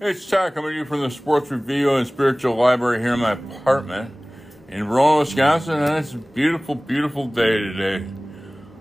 It's Todd coming to you from the Sports Review and Spiritual Library here in my apartment in Verona, Wisconsin, and it's a beautiful, beautiful day today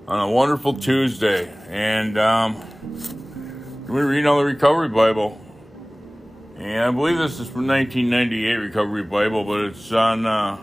on a wonderful Tuesday. And um, reading on the Recovery Bible. And I believe this is from 1998 Recovery Bible, but it's on uh,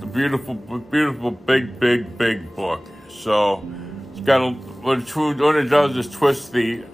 the beautiful, beautiful, big, big, big book. So it's got a, what it does is twist the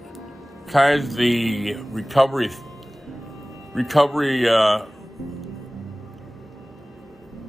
ties the recovery recovery uh,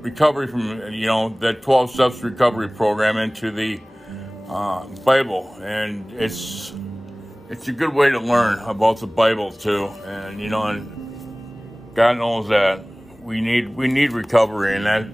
recovery from you know that 12 steps recovery program into the uh, bible. And it's it's a good way to learn about the bible too. And you know and god knows that we need we need recovery in that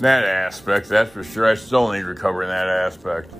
that aspect that's for sure. I still need recovery in that aspect.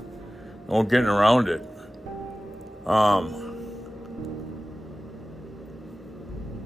No getting around it. Um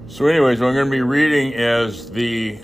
So, anyways, what I'm going to be reading is the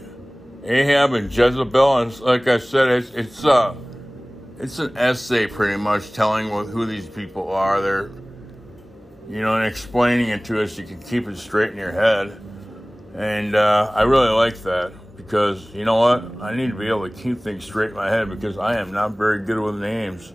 Ahab and Jezebel, and like I said, it's it's uh it's an essay pretty much telling what, who these people are. They're you know and explaining it to us. You can keep it straight in your head, and uh, I really like that because you know what? I need to be able to keep things straight in my head because I am not very good with names,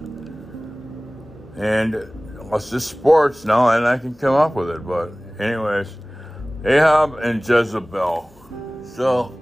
and it's sports, no, and I can come up with it. But anyways. Ahab and Jezebel. So,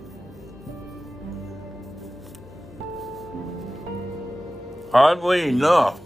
oddly enough,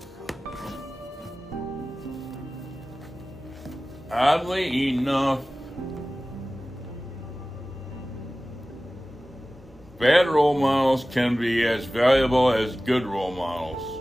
oddly enough, bad role models can be as valuable as good role models.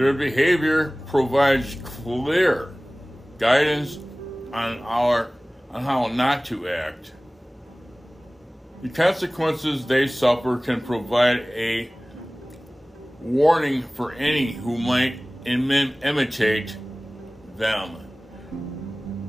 Their behavior provides clear guidance on our on how not to act. The consequences they suffer can provide a warning for any who might Im- imitate them.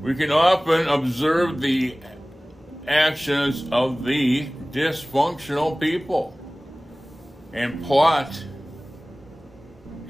We can often observe the actions of the dysfunctional people and plot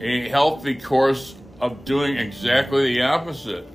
a healthy course of doing exactly the opposite.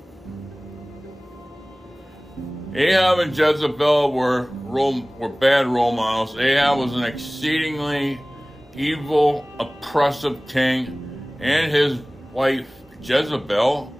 Ahab and Jezebel were were bad role models. Ahab was an exceedingly evil, oppressive king, and his wife Jezebel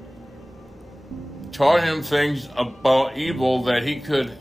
taught him things about evil that he could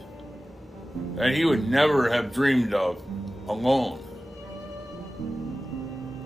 that he would never have dreamed of alone.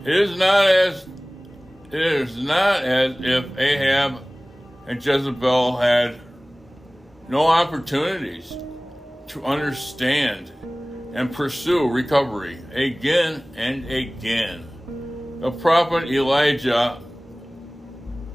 It is not as it is not as if Ahab and Jezebel had no opportunities to understand and pursue recovery again and again. The prophet Elijah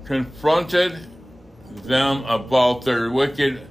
confronted them about their wicked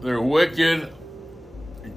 their wicked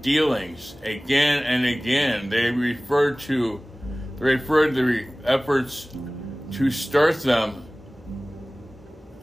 dealings again and again. They referred to referred the efforts to start them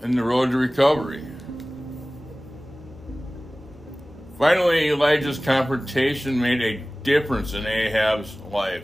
in the road to recovery. Finally, Elijah's confrontation made a difference in Ahab's life.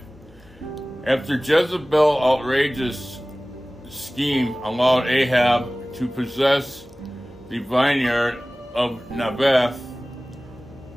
After Jezebel's outrageous scheme allowed Ahab to possess the vineyard of Naboth,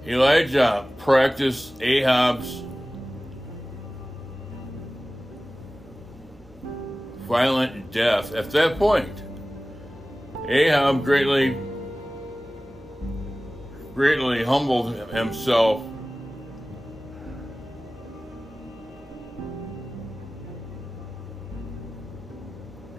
Elijah practiced Ahab's violent death. At that point, Ahab greatly, greatly humbled himself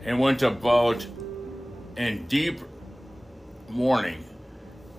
and went about in deep mourning.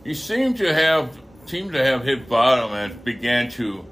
He seemed to have seemed to have hit bottom and began to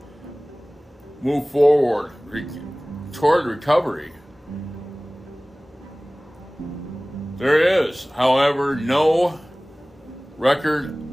move forward re- toward recovery. There is, however, no record.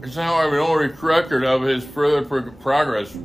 There's however no record of his further progress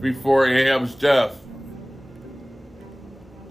before Ahab's death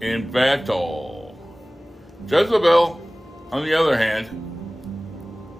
in battle. Jezebel, on the other hand,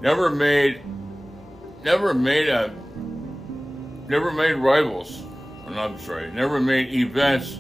never made never made a never made rivals I'm sorry, never made events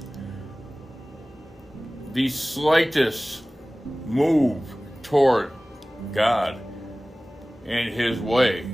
the slightest move toward God and his ways.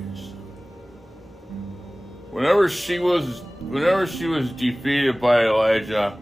Whenever she was whenever she was defeated by Elijah,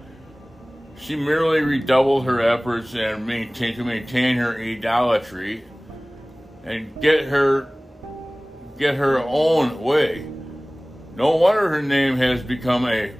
she merely redoubled her efforts and maintain, to maintain her idolatry and get her get her own way. No wonder her name has become a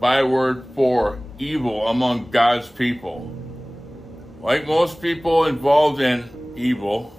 byword for evil among God's people. Like most people involved in evil,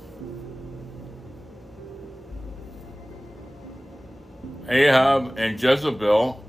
Ahab and Jezebel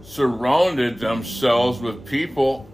surrounded themselves with people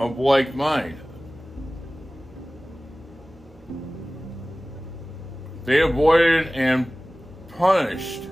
of like mind. They avoided and punished.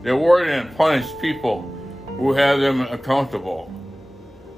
They avoided and punished people who have them accountable.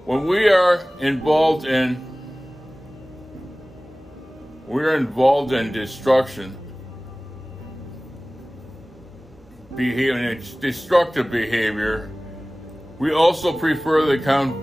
When we are involved in we are involved in destruction, behavior, destructive behavior. We also prefer the con.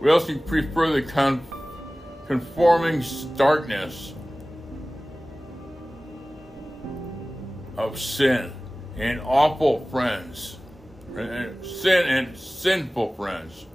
We also prefer the con, conforming darkness of sin and awful friends, sin and sinful friends.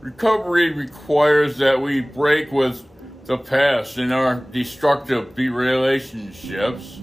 Recovery requires that we break with the past in our destructive relationships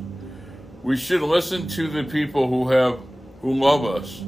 we should listen to the people who have who love us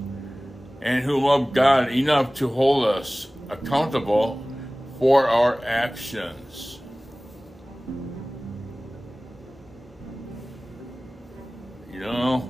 and who love God enough to hold us accountable for our actions. You know,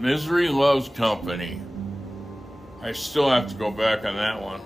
misery loves company. I still have to go back on that one.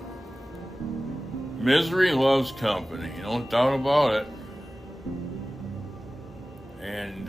Misery loves company, no doubt about it. And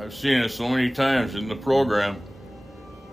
I've seen it so many times in the program.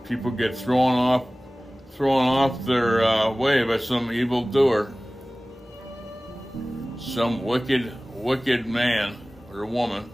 People get thrown off, thrown off their uh, way by some evil doer, some wicked, wicked man or woman.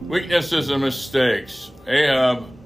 Weaknesses and mistakes. Ahab.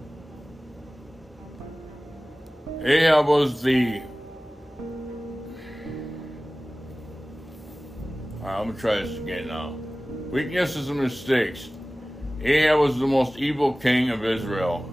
Ahab was the. Right, I'm gonna try this again now. Weaknesses and mistakes. Ahab was the most evil king of Israel.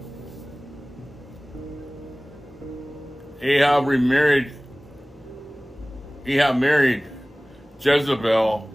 Ahab remarried Ahab married Jezebel,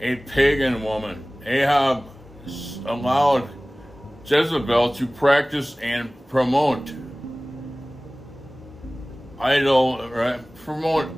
a pagan woman. Ahab allowed Jezebel to practice and promote idol right promote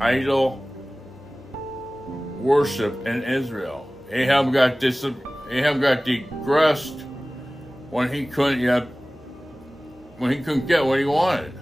idol worship in Israel. Ahab got dis- Ahab got digressed when he couldn't yet when he couldn't get what he wanted.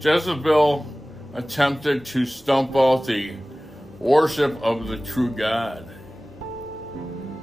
Jezebel attempted to stump out the worship of the true God.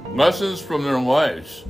Lessons from their lives.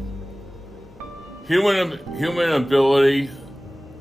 Human human ability,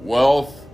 wealth,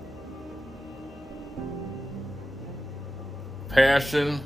passion,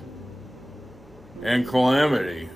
and calamity.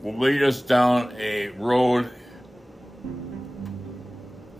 Will lead us down a road,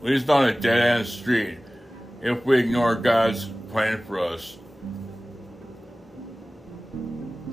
lead us down a dead end street if we ignore God's plan for us.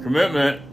Commitment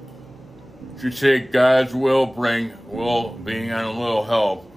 to take God's will bring will being on a little help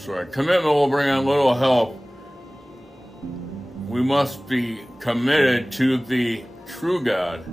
sorry, commitment will bring on little help. We must be committed to the true God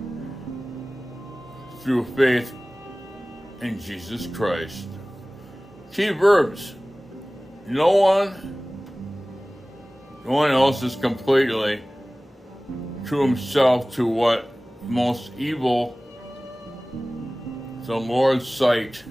through faith in Jesus Christ. Key verbs. No one, no one else is completely to himself to what most evil the Lord's sight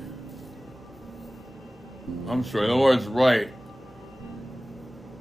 I'm sorry, the Lord's right,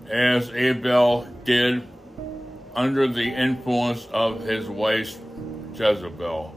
as Abel did under the influence of his wife Jezebel.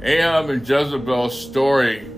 Ahab and Jezebel's story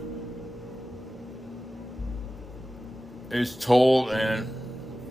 is told in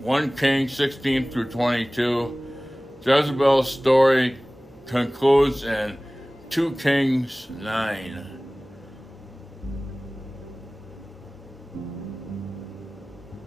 1 King 16 through 22. Jezebel's story concludes in 2 Kings 9.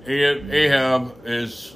Ahab is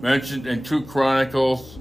mentioned in 2 Chronicles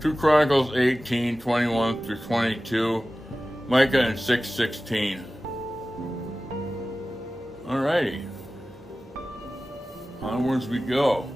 2 Chronicles 18, 21 through 22, Micah and 6, 16. Alrighty. Onwards we go.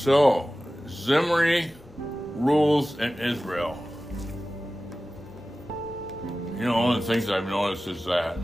So, Zimri rules in Israel. You know, one of the things I've noticed is that,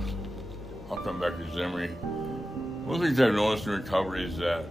I'll come back to Zimri. One of the things I've noticed in recovery is that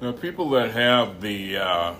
the people that have the uh,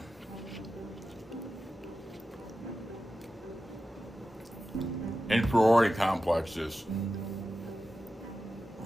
inferiority complexes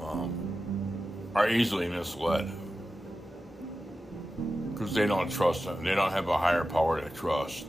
um, are easily misled because they don't trust them. They don't have a higher power to trust.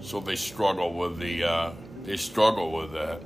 So they struggle with the uh, they struggle with that.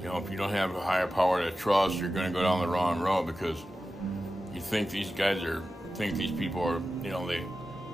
You know, if you don't have a higher power to trust, you're going to go down the wrong road because you think these guys are think these people are you know they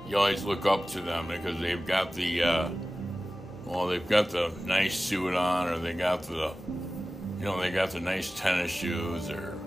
you always look up to them because they've got the uh, well they've got the nice suit on or they got the you know they got the nice tennis shoes or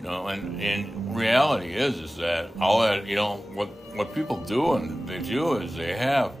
you know, and, and reality is is that all that you know what what people do and they do is they have,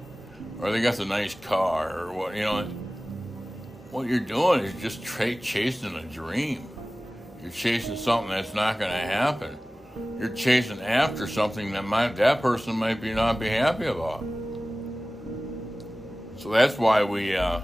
or they got the nice car or what you know. What you're doing is just tra- chasing a dream. You're chasing something that's not going to happen. You're chasing after something that might that person might be not be happy about. So that's why we uh,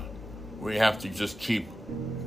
we have to just keep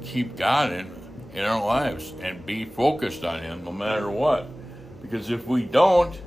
keep God in in our lives and be focused on Him no matter what. Because if we don't,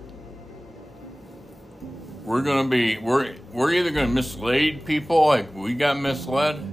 we're to be we're we're either to mislead people like we got misled,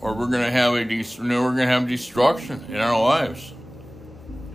or we're to have a de- we're to have destruction in our lives.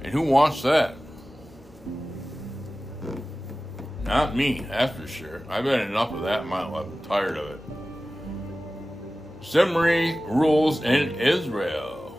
And who wants that? Not me, that's for sure. I've had enough of that in my life. I'm tired of it. Zimri rules in Israel.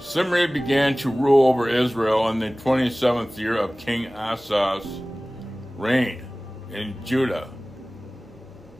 Zimri began to rule over Israel in the 27th year of King Asa's reign in Judah.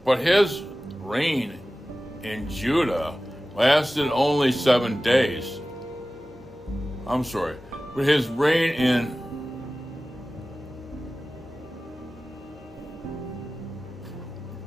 But his reign in Judah lasted only seven days. I'm sorry, but his reign in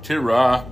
Tirah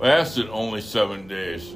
lasted only seven days.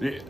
The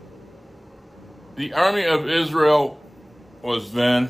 the army of Israel was then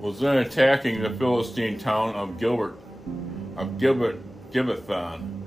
was then attacking the Philistine town of Gilbert of Gibbet, Gibbethon.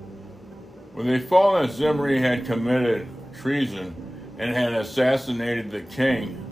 When they found that Zimri had committed treason and had assassinated the king,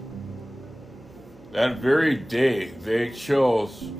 that very day they chose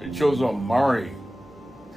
it chose Omri,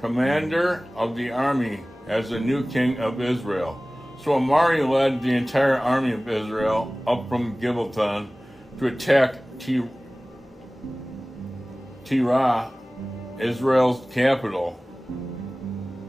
commander of the army, as the new king of Israel. So Omri led the entire army of Israel up from Gibbethon to attack Tirah, Israel's capital.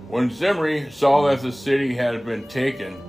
When Zimri saw that the city had been taken,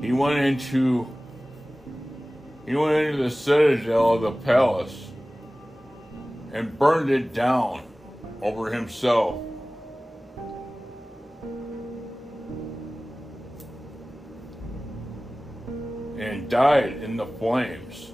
he went into he went into the citadel of the palace and burned it down over himself. And died in the flames.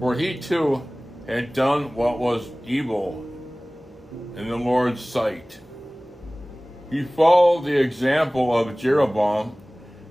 For he too had done what was evil in the Lord's sight. He followed the example of Jeroboam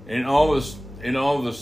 in all the in all the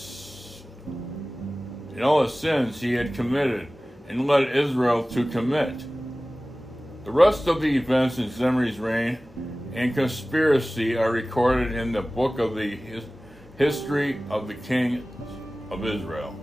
in all the sins he had committed and led Israel to commit. The rest of the events in Zimri's reign and conspiracy are recorded in the book of the his, history of the kings of Israel.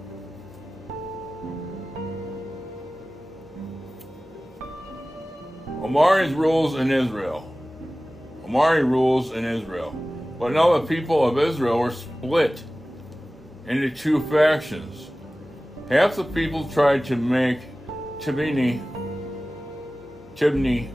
Omari rules in Israel. Omari rules in Israel. But now the people of Israel were split into two factions. Half the people tried to make Tibni, Tibni,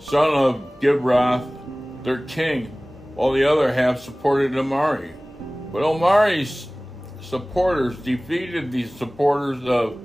son of Gibroth, their king, while the other half supported Omari. But Omari's supporters defeated the supporters of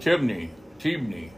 Tibni, Tibni.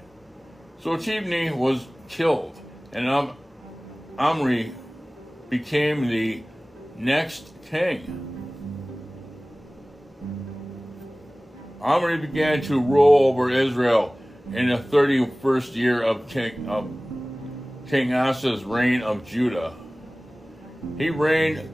So Tibni was killed, and um, Omri became the next king. Omri began to rule over Israel in the 31st year of King, of King Asa's reign of Judah. He reigned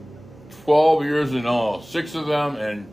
12 years in all, six of them in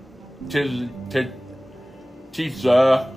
Tiza.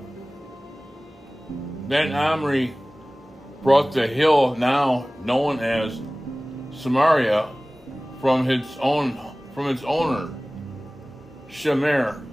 Then Omri brought the hill now known as Samaria from its own from its owner, Shemer,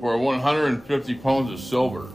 for 150 pounds of silver.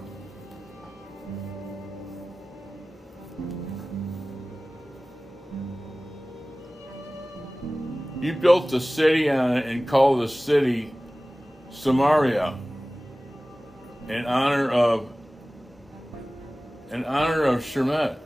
He built a city on it and called the city Samaria in honor of in honor of Shemer.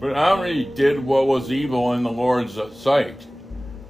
But Omri did what was evil in the Lord's sight,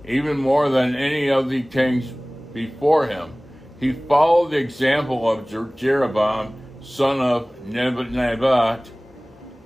even more than any of the kings before him. He followed the example of Jeroboam, son of Nebat,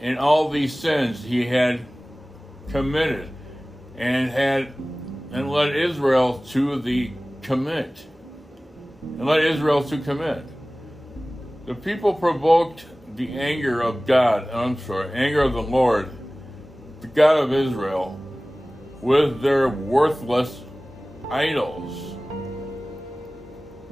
in all these sins he had committed, and had and led Israel to the commit, and led Israel to commit. The people provoked the anger of God. I'm sorry, anger of the Lord the God of Israel with their worthless idols.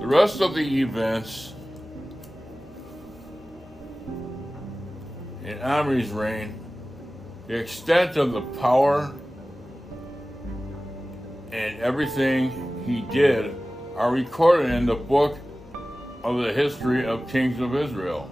The rest of the events in Omri's reign, the extent of the power and everything he did are recorded in the book of the history of kings of Israel.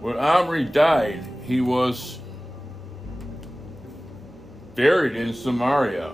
When Omri died, he was buried in Samaria.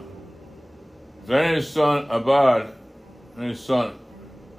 Then his son Abad and his son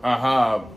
Ahab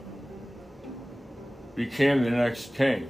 became the next king.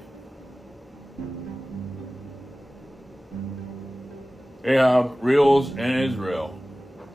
Ahab rules in Israel.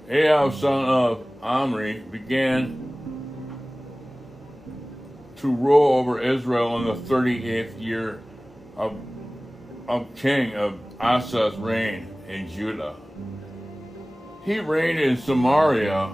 Ahab, son of Omri, began to rule over Israel in the 38th year of, of King of Asa's reign in Judah. He reigned in Samaria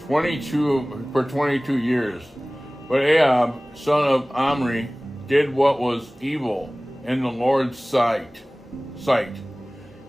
22 for 22 years. But Ahab, son of Omri, did what was evil in the Lord's sight, sight,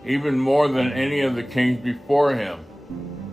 even more than any of the kings before him.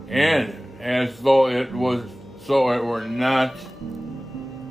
And as though it was so it were not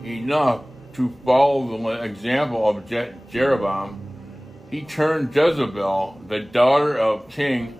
enough to follow the example of Je- Jeroboam, he turned Jezebel, the daughter of King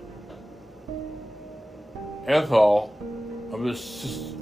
Ethel of the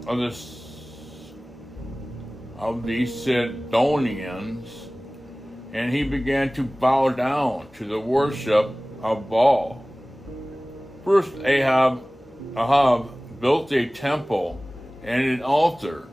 of the of the Sidonians, and he began to bow down to the worship of Baal. First, Ahab, Ahab built a temple and an altar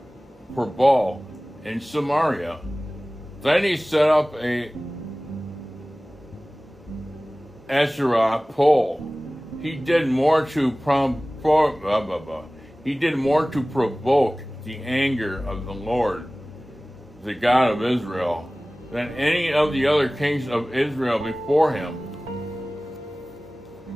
for Baal in Samaria. Then he set up a Asherah pole. He did more to prom- blah, blah, blah. He did more to provoke the anger of the Lord, the God of Israel, than any of the other kings of Israel before him.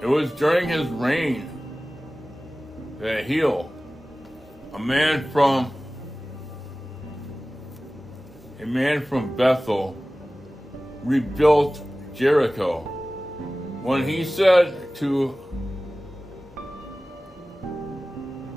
It was during his reign that Hiel, a man from a man from Bethel, rebuilt Jericho. When he said to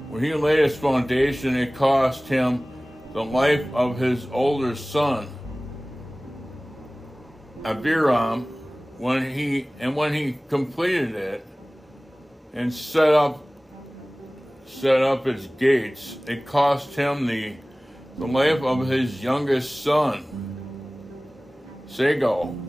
when he laid his foundation, it cost him the life of his older son, Abiram, when he and when he completed it and set up set up its gates, it cost him the, the life of his youngest son, Sagal.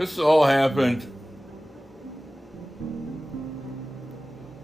This all happened.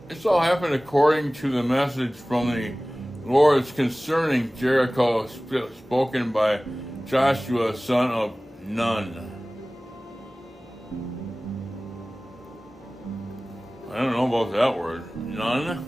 This all happened according to the message from the Lord concerning Jericho spoken by Joshua, son of Nun. I don't know about that word.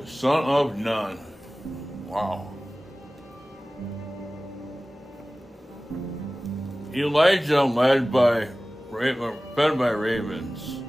The son of Nun. Wow. Elijah led by fed by ravens.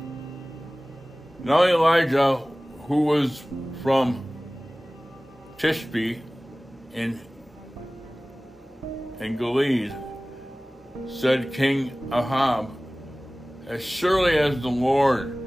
Now Elijah, who was from Tishbe in, in Gilead, said King Ahab, As surely as the Lord,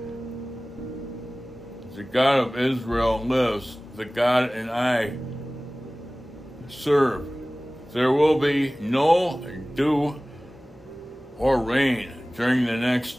the God of Israel, lives, the God and I serve, there will be no dew or rain during the next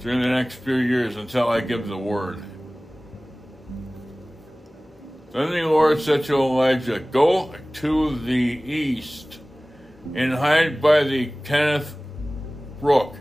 during the next few years until I give the word. Then the Lord said to Elijah, Go to the east and hide by the Kerith Brook,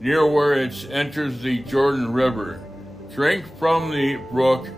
near where it enters the Jordan River. Drink from the brook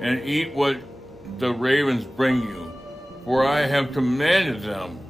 and eat what the ravens bring you, for I have commanded them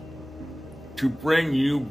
to bring you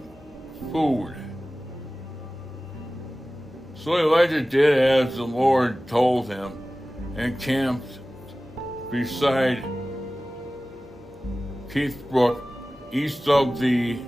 food. So Elijah did as the Lord told him and camped beside Kerith Brook, east of the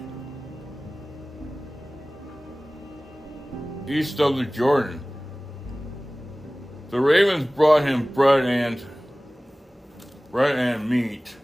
east of the Jordan. The ravens brought him bread and bread and meat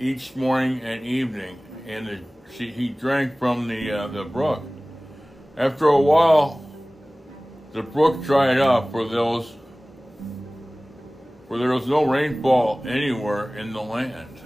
each morning and evening, and the, she, he drank from the uh, the brook. After a while, the brook dried up for those for there was no rainfall anywhere in the land.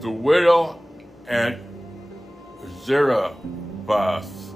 The widow at Zarephath.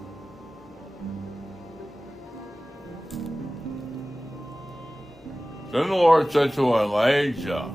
Then the Lord said to Elijah,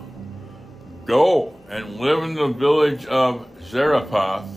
Go and live in the village of Zarephath,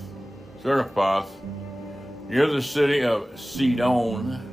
Zarephath, near the city of Sidon.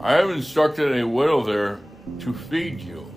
I have instructed a widow there to feed you.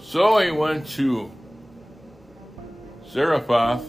So he went to Zarephath.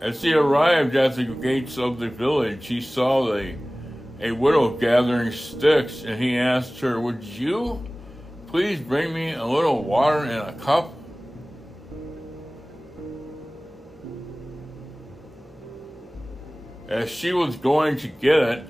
As he arrived at the gates of the village, he saw the, a widow gathering sticks, and he asked her, Would you please bring me a little water in a cup? As she was going to get it,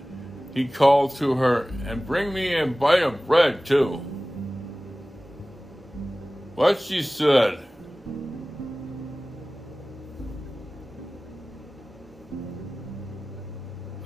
he called to her, And bring me a bite of bread, too. What she said,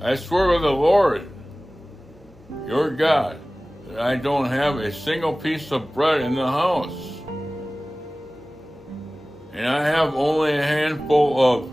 I swear by the Lord, your God, that I don't have a single piece of bread in the house. And I have only a handful of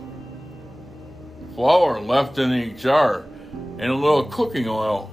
flour left in the jar and a little cooking oil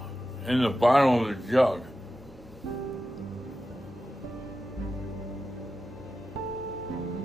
in the bottom of the jug.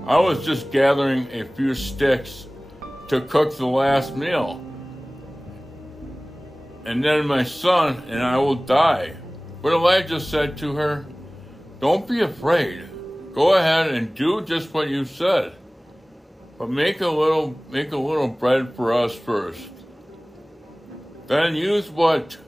I was just gathering a few sticks to cook the last meal. And then my son and I will die. But Elijah said to her, Don't be afraid. Go ahead and do just what you said. But make a little make a little bread for us first. Then use what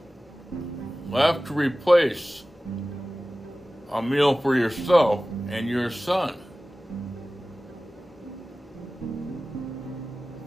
left to replace a meal for yourself and your son.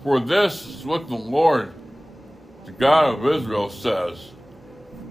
For this is what the Lord, the God of Israel, says.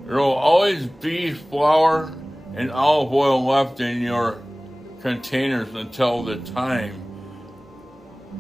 There will always be flour and olive oil left in your containers until the time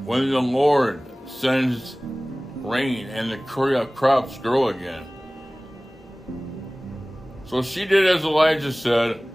when the Lord sends rain and the crops grow again. So she did as Elijah said,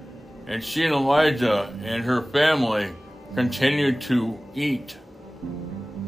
and she and Elijah and her family continued to eat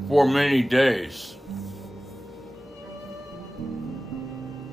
for many days.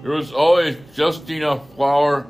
There was always just enough flour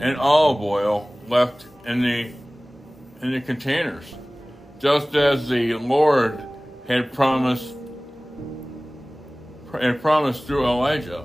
and olive oil left in the in the containers, just as the Lord had promised and promised through Elijah.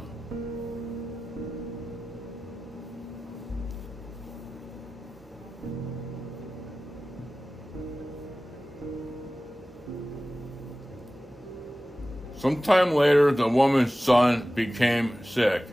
Sometime later, the woman's son became sick.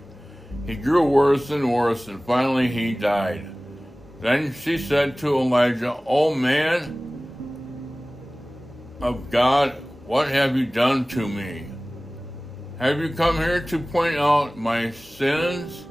He grew worse and worse, and finally he died. Then she said to Elijah, O man of God, what have you done to me? Have you come here to point out my sins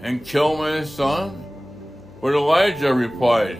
and kill my son? But Elijah replied,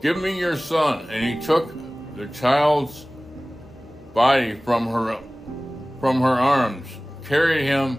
Give me your son. And he took the child's body from her from her arms, carried him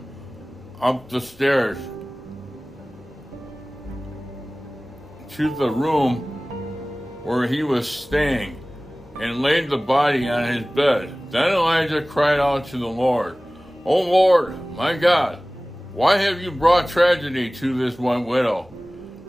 up the stairs to the room where he was staying and laid the body on his bed. Then Elijah cried out to the Lord, O Lord, my God, why have you brought tragedy to this one widow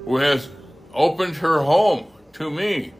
who has opened her home to me,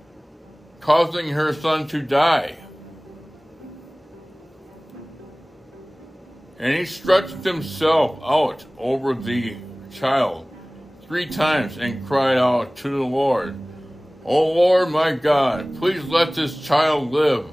causing her son to die? And he stretched himself out over the child three times and cried out to the Lord, O Lord my God, please let this child live.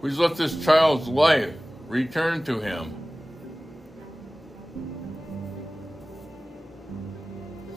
Please let this child's life return to him.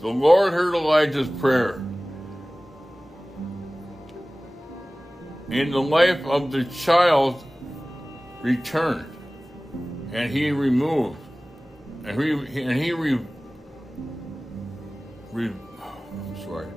The Lord heard Elijah's prayer. And the life of the child returned and he removed, and he and he re, re sorry,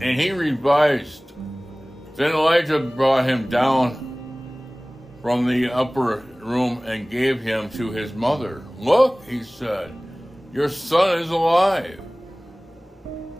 and he revised. Then Elijah brought him down from the upper room and gave him to his mother. Look, he said, your son is alive.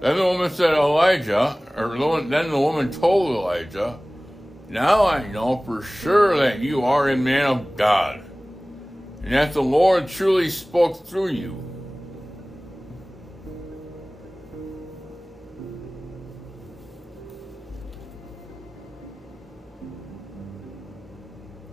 Then the woman said, Elijah, or then the woman told Elijah, now I know for sure that you are a man of God, and that the Lord truly spoke through you.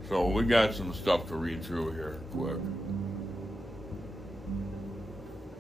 So we got some stuff to read through here quick.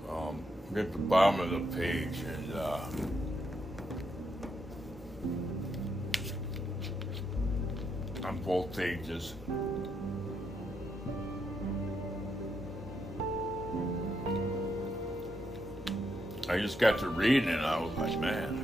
Um, get the bottom of the page and uh, on both pages. I just got to reading and I was like, man.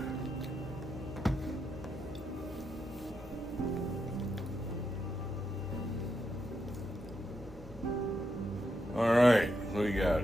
All right, we got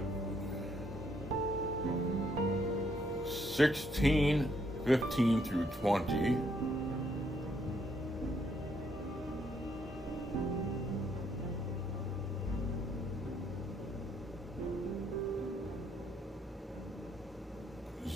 16, 15 through 20.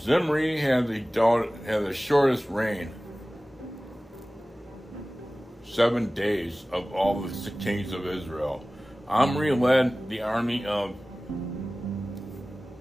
Zimri had the had the shortest reign, seven days of all the kings of Israel. Omri led the army of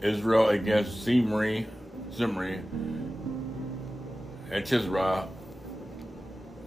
Israel against Zimri, Zimri at Tisra,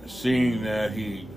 seeing that he,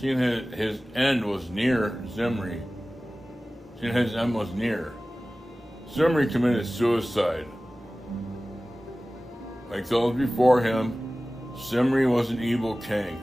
seeing that his end was near Zimri, seeing his end was near. Zimri committed suicide like those before him, Zimri was an evil king,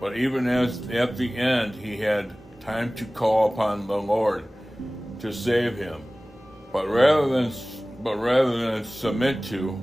but even as at the end he had time to call upon the Lord to save him, but rather than but rather than submit to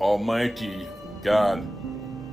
Almighty God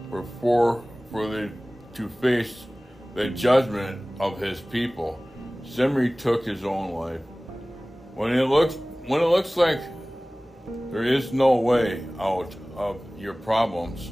for for, for the to face the judgment of his people, Zimri took his own life. When it looks when it looks like there is no way out of your problems.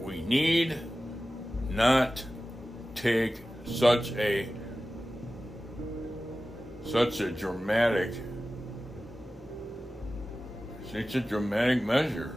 We need not take such a such a dramatic such a dramatic measure.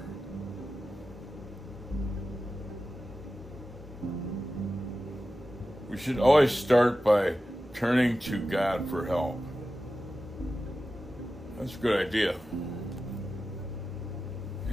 We should always start by turning to God for help. That's a good idea.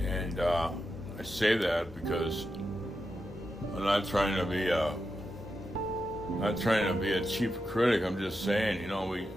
And uh, I say that because I'm not trying to be a not trying to be a cheap critic. I'm just saying, you know, we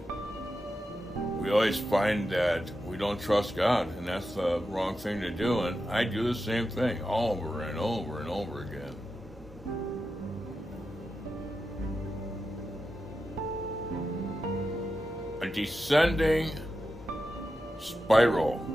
we always find that we don't trust God, and that's the wrong thing to do. And I do the same thing all over and over and over again. A descending spiral.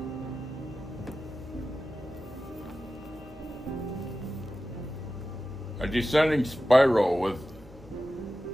A descending spiral with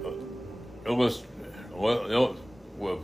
uh, illust- with,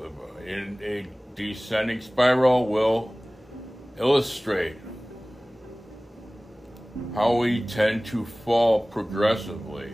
uh, in a descending spiral will illustrate how we tend to fall progressively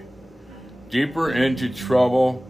deeper into trouble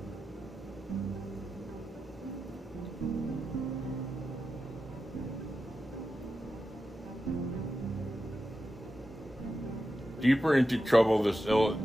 deeper into trouble this ill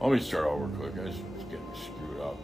let me start over quick. I was getting screwed up.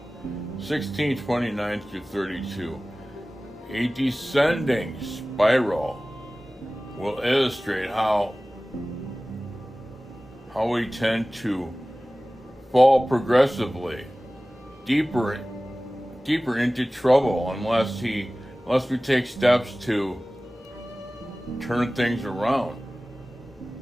16 29 through 32 a descending spiral will illustrate how how we tend to fall progressively deeper deeper into trouble unless he unless we take steps to turn things around.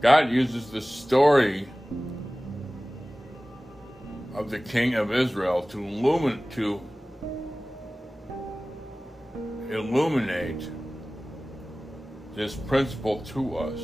God uses the story of the king of Israel to illuminate to illuminate this principle to us.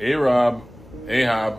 Ahab, Ahab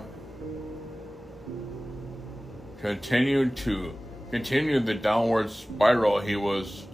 continued to continue the downward spiral. He was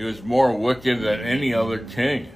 he was more wicked than any other king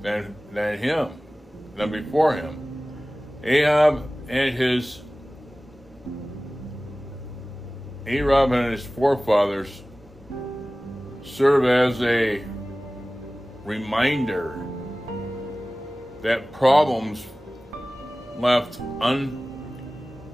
than than him than before him. Ahab and his Ahab and his forefathers serve as a reminder that problems left un,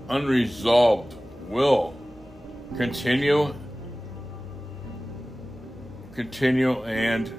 unresolved will continue continue and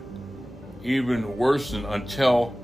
even worsen until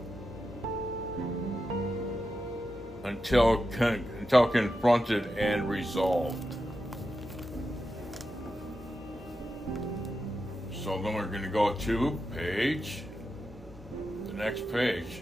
until until confronted and resolved. So then we're going to go to page, the next page.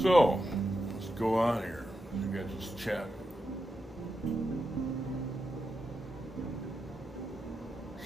So, let's go on here. We got this chat.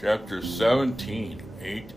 Chapter 17, 8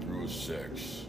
through 6.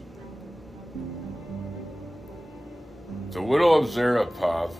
The widow of Zarephath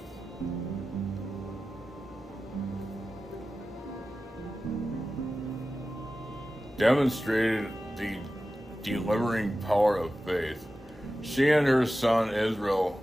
demonstrated the delivering power of faith. She and her son Israel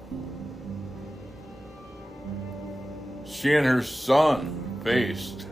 She and her son faced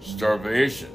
starvation,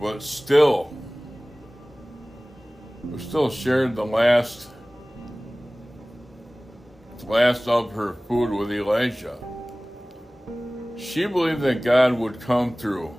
but still, we still shared the last, last of her food with Elijah. She believed that God would come through.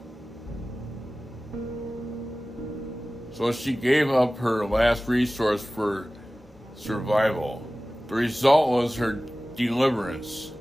So she gave up her last resource for survival. The result was her deliverance.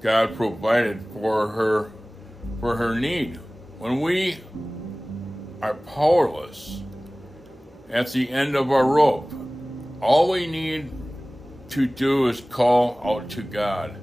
God provided for her for her need. When we are powerless at the end of our rope, all we need to do is call out to God.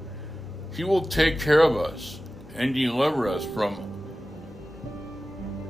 He will take care of us and deliver us from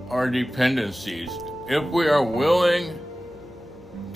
our dependencies if we are willing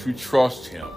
to trust Him.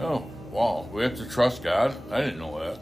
Oh, wow, we have to trust God? I didn't know that.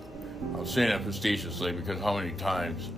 I'm saying that facetiously because how many times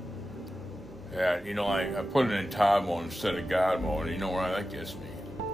that, you know, I, I put it in Todd mode instead of God mode, you know where that gets me?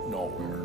Nowhere.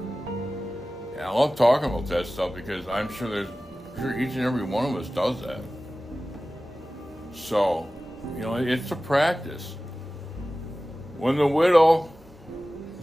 And I love talking about that stuff because I'm sure there's, I'm sure each and every one of us does that. So, you know, it's a practice. When the widow,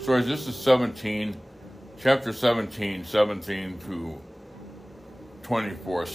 sorry, this is 17, chapter 17, 17 to 24,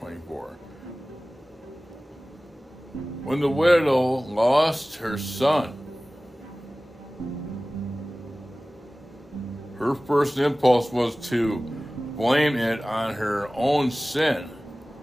24. When the widow lost her son, her first impulse was to blame it on her own sin,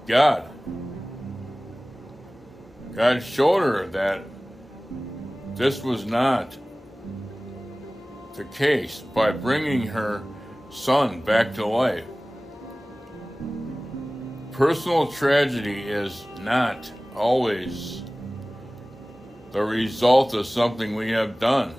God. God showed her that this was not the case by bringing her son back to life. Personal tragedy is not always the result of something we have done.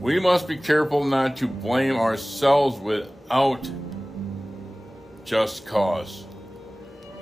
We must be careful not to blame ourselves without just cause.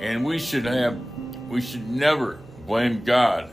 And we should have we should never blame God.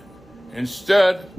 Instead,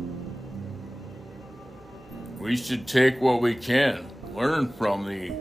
we should take what we can, learn from the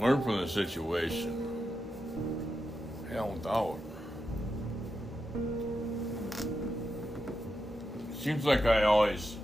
learn from the situation. Hell without. Seems like I always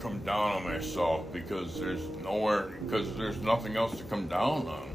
come down on myself because there's nowhere because there's nothing else to come down on.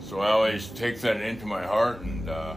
So I always take that into my heart and uh,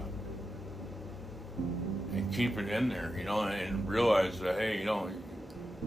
and keep it in there, you know, and realize that hey, you know,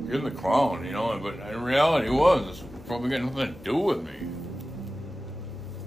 you're the clown, you know, but in reality, it was it's probably got nothing to do with me.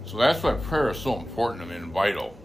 So that's why prayer is so important. Mean, vital.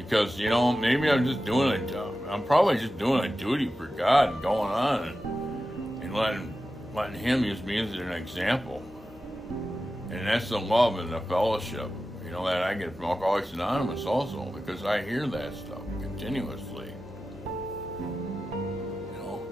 because you know maybe I'm just doing it. I'm probably just doing a duty for God and going on and, and letting letting Him use me as an example, and that's the love and the fellowship you know that I get from Alcoholics Anonymous also because I hear that stuff continuously. You know.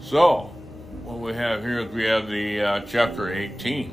So, what we have here is we have the uh, chapter 18.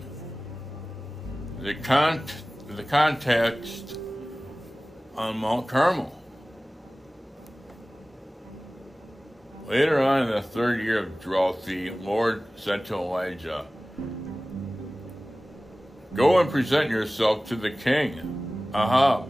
The con the context on Mount Carmel. Later on in the third year of drought, the Lord said to Elijah, Go and present yourself to the king, Ahab.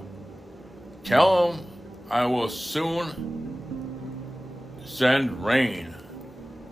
Tell him I will soon send rain.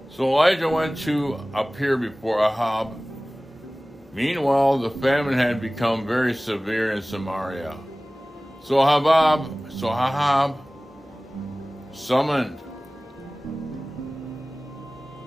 So Elijah went to appear before Ahab Meanwhile, the famine had become very severe in Samaria. So Habab, so Ahab summoned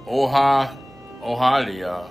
Oha, Ohadiah,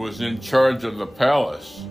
was in charge of the palace.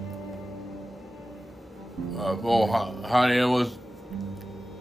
Uh, Ohadiah was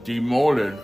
demoted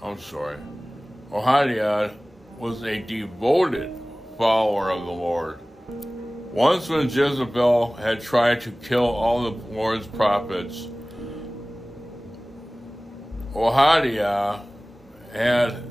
I'm sorry, Ohadiah was a devoted follower of the Lord. Once, when Jezebel had tried to kill all the Lord's prophets, Ohadiah had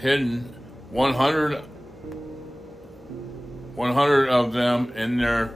hidden 100, 100 of them in their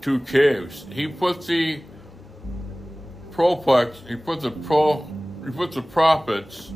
two caves. He put the proplex, he put the pro he put the prophets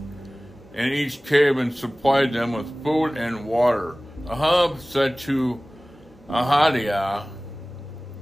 in each cave and supplied them with food and water. Ahab said to Ahadiah,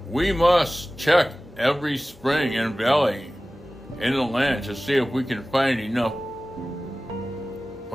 We must check every spring and valley in the land to see if we can find enough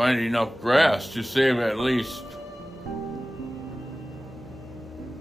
find enough grass to save at least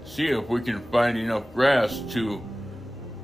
see if we can find enough grass to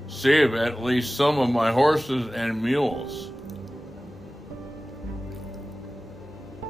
save at least some of my horses and mules.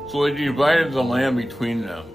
So they divided the land between them.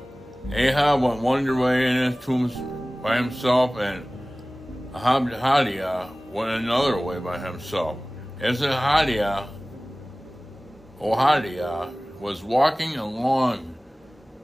Ahab went one way in his tombs by himself, and Ahadiah went another way by himself. As Ahadiah, Ohadiah was walking along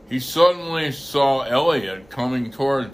he suddenly saw Elliot coming toward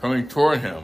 coming toward him.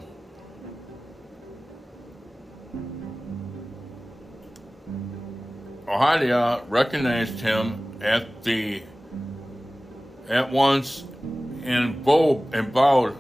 Ohadiah recognized him at the at once and bowed, and bowed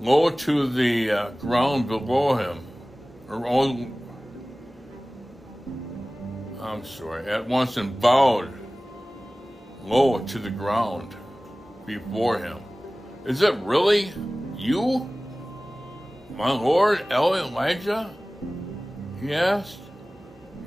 low to the uh, ground below him, or all, I'm sorry, at once and bowed low to the ground before him. Is it really you, my Lord Elijah? He asked.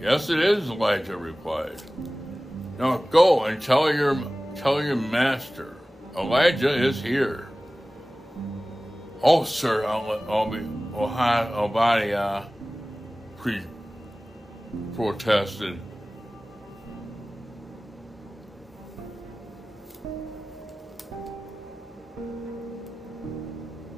Yes, it is, Elijah replied. Now go and tell your tell your master, Elijah is here. Oh, sir, Obadiah protested.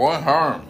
What harm?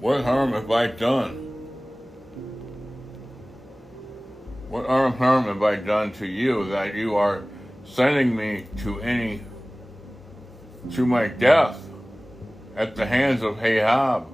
What harm have I done? What harm have I done to you that you are sending me to any to my death at the hands of Ahab?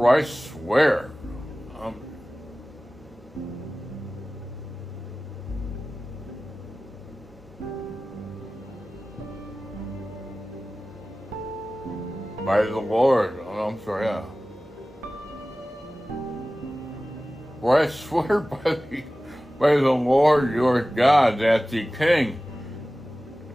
I swear, um, by the Lord, oh, I'm sorry, yeah. I swear by the, by the Lord your God that the king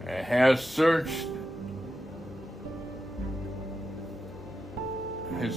has searched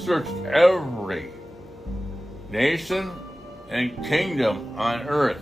searched every nation and kingdom on earth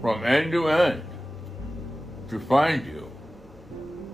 from end to end to find you.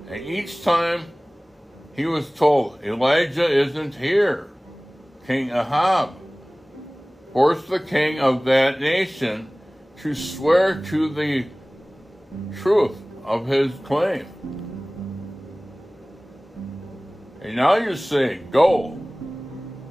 And each time he was told, Elijah isn't here. King Ahab forced the king of that nation to swear to the truth of his claim. And now you say, Go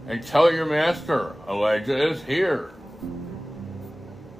and tell your master, Elijah is here.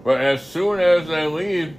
But as soon as I leave,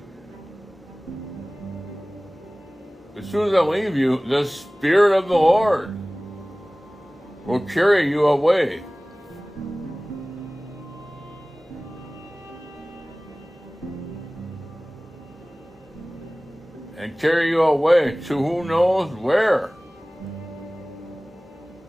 as soon as I leave you, the Spirit of the Lord will carry you away. And carry you away to who knows where.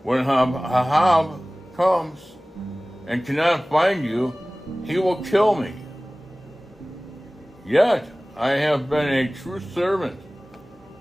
When Ahab comes and cannot find you, he will kill me. Yet I have been a true servant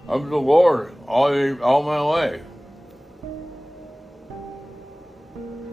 of the Lord all, all my life.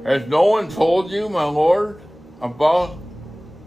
Has no one told you, my Lord, about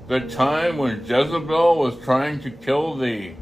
the time when Jezebel was trying to kill the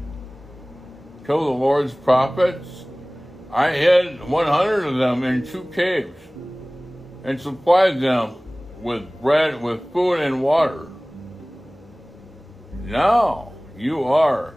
kill the Lord's prophets? I hid 100 of them in two caves and supplied them with bread, with food and water. Now you are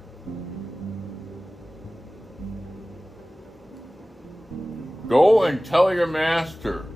Go and tell your master,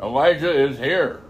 Elijah is here.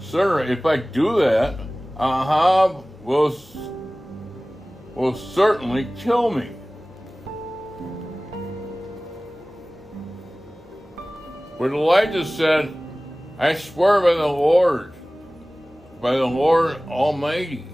Sir, if I do that, Ahab will, will certainly kill me. But Elijah said, I swear by the Lord, by the Lord Almighty,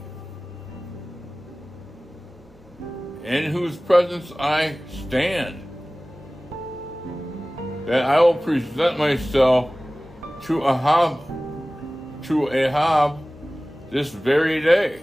in whose presence I stand, that I will present myself to Ahab, to Ahab this very day.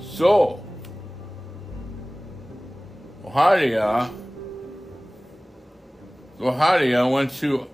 So, Ohadiah, Ohadiah went to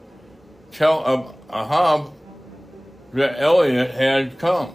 tell of Ahab that Eliot had come.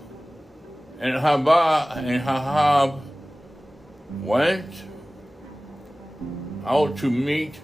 And Haba and Ahab went out to meet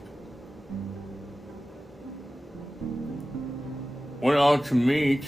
went out to meet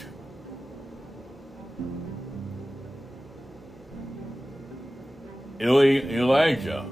Eli, Elijah.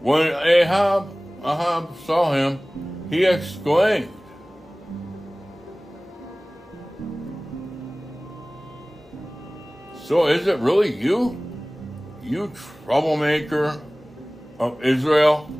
When Ahab, Ahab saw him, he exclaimed, So is it really you? You troublemaker of Israel?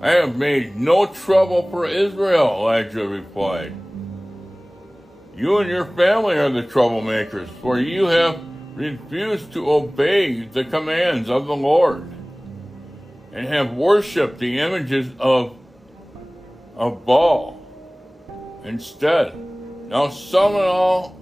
I have made no trouble for Israel, Elijah replied. You and your family are the troublemakers, for you have refused to obey the commands of the Lord and have worshiped the images of, of Baal instead. Now summon all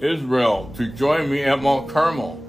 Israel to join me at Mount Carmel,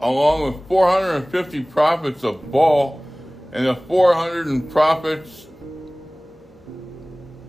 along with 450 prophets of Baal and the 400 prophets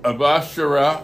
of Asherah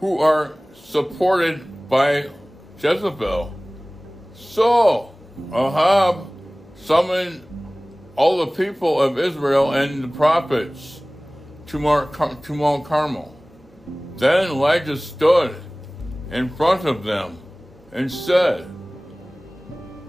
who are supported by Jezebel. So Ahab summoned all the people of Israel and the prophets to Mount, Carmel. Then Elijah stood in front of them and said,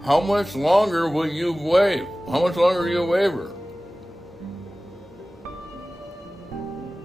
How much longer will you wait? How much longer will you waver?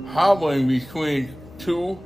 Hobbling between two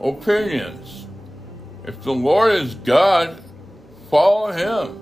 opinions. If the Lord is God, follow him.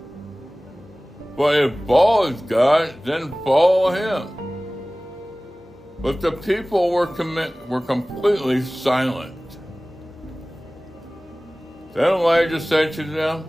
But if Baal is God, then follow him. But the people were, commit, were completely silent. Then Elijah said to them,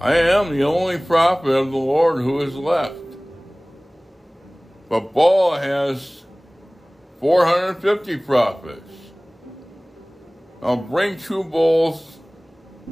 I am the only prophet of the Lord who is left. But Baal has 450 prophets. Now bring two bulls.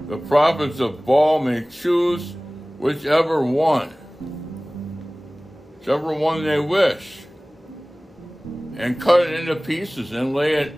The prophets of Baal may choose whichever one, whichever one they wish, and cut it into pieces and lay it,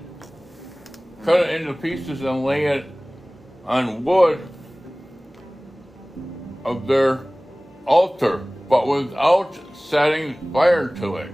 cut it into pieces and lay it on wood of their altar, but without setting fire to it.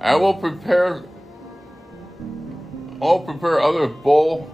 I will prepare I'll prepare other bull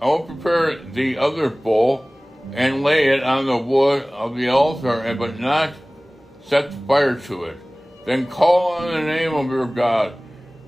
I will prepare the other bull and lay it on the wood of the altar, but not set fire to it. Then call on the name of your God,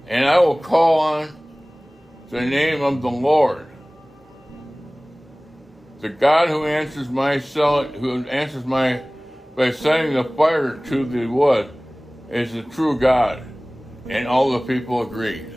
and I will call on the name of the Lord. The God who answers my who answers my by setting the fire to the wood is the true God. And all the people agreed.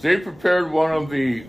They prepared one of the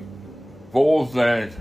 bowls and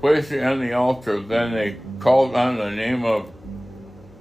placed it on the altar, then they called on the name of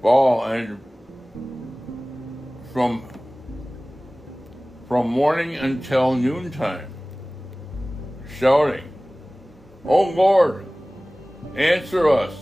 Baal and from from morning until noontime, shouting, O Lord, answer us.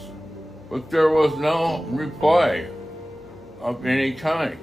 But there was no reply of any kind.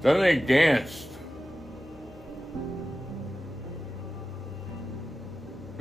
Then they danced.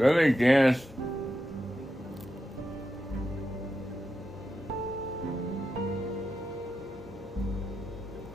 Then they danced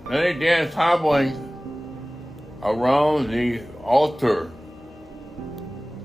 Then they danced hobbling around the altar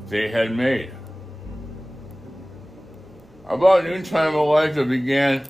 they had made. About noontime, Elijah began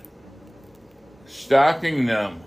stalking them.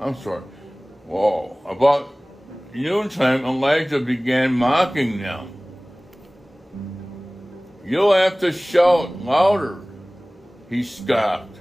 I'm sorry. Whoa. About noontime, Elijah began mocking them. You'll have to shout louder, he scoffed.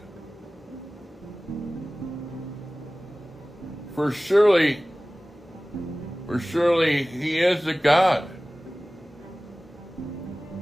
For surely, for surely he is a God.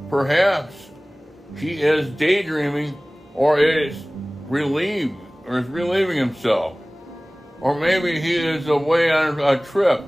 Perhaps he is daydreaming or is relieved or is relieving himself. Or maybe he is away on a trip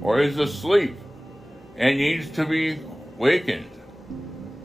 or is asleep and needs to be wakened.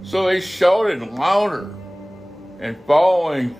So they shouted louder and following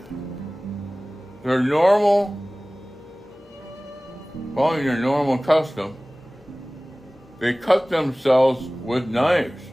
their normal following their normal custom, they cut themselves with knives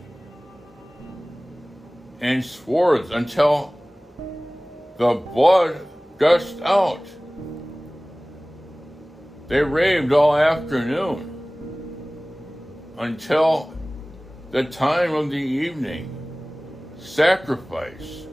and swords until the blood gushed out. They raved all afternoon until the time of the evening sacrifice.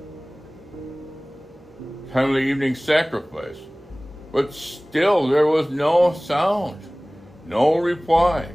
Time of the evening sacrifice. But still there was no sound, no reply,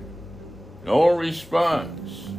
no response.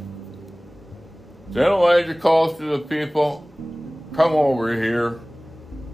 Then Elijah calls to the people, Come over here.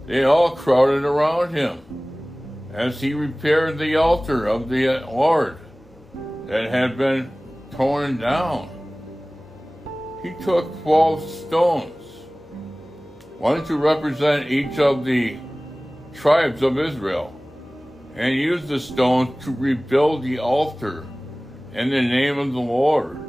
They all crowded around him as he repaired the altar of the Lord that had been torn down. He took 12 stones, one to represent each of the tribes of Israel, and used the stones to rebuild the altar in the name of the Lord.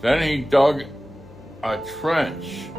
Then he dug a trench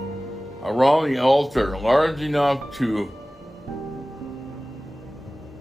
around the altar large enough to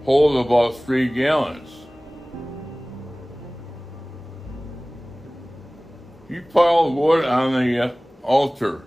hold about three gallons. He piled wood on the uh, altar,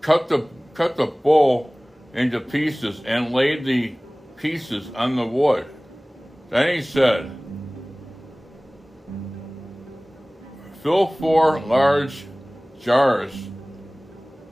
cut the cut the bull into pieces, and laid the pieces on the wood. Then he said, Fill four large jars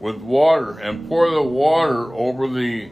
with water and pour the water over the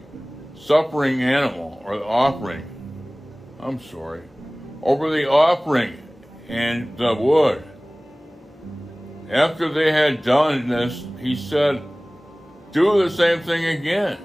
suffering animal or the offering. I'm sorry. Over the offering and the wood. After they had done this, he said, Do the same thing again.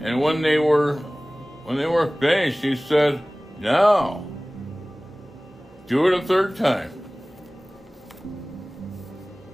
And when they were when they were finished, he said, Now do it a third time.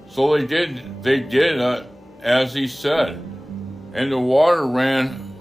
So they did they did uh, as he said. And the water ran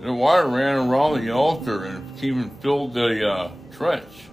the water ran around the altar and even filled the uh, trench.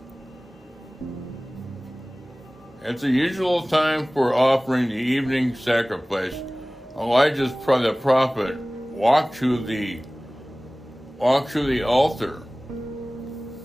At the usual time for offering the evening sacrifice, oh, Elijah's the prophet walked to the walked to the altar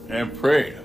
and prayed,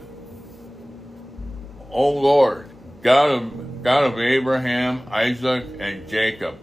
O Lord, God of God of Abraham, Isaac, and Jacob,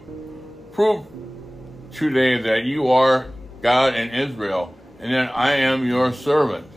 prove today that you are God in Israel, and that I am your servant.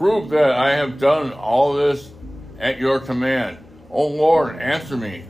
Prove that I have done all this at your command. O Lord, answer me.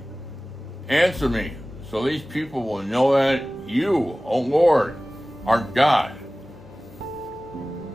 Answer me, so these people will know that you, O Lord, are God,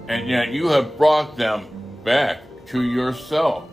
and yet you have brought them back to yourself.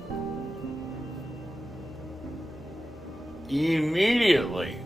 Immediately,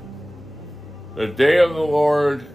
the day of the Lord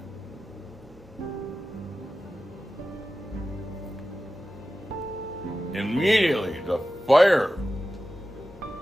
Immediately the fire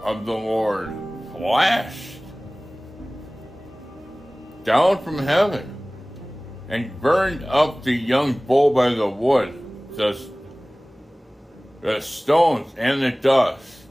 of the Lord flashed down from heaven and burned up the young bull by the wood, the, the stones and the dust.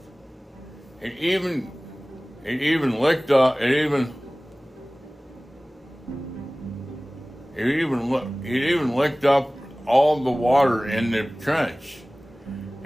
It even it even licked up it even it even it even licked up all the water in the trench.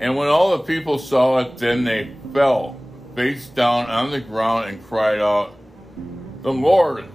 And when all the people saw it, then they fell face down on the ground and cried out, The Lord,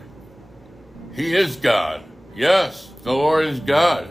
He is God. Yes, the Lord is God.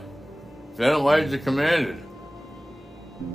Then Elijah commanded,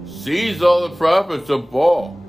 Seize all the prophets of Baal.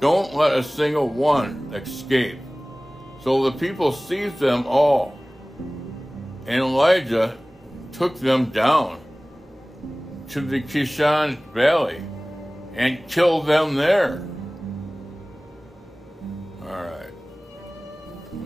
Don't let a single one escape. So the people seized them all. And Elijah took them down to the Kishon Valley and kill them there. All right.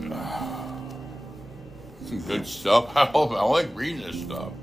Some good stuff. I, I like reading this stuff.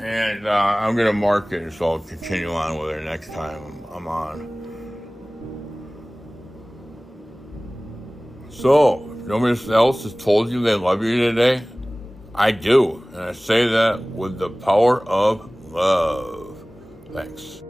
And uh, I'm going to mark it, so I'll continue on with it next time I'm, I'm on. So, if nobody else has told you they love you today? I do. And I say that with the power of love. Thanks.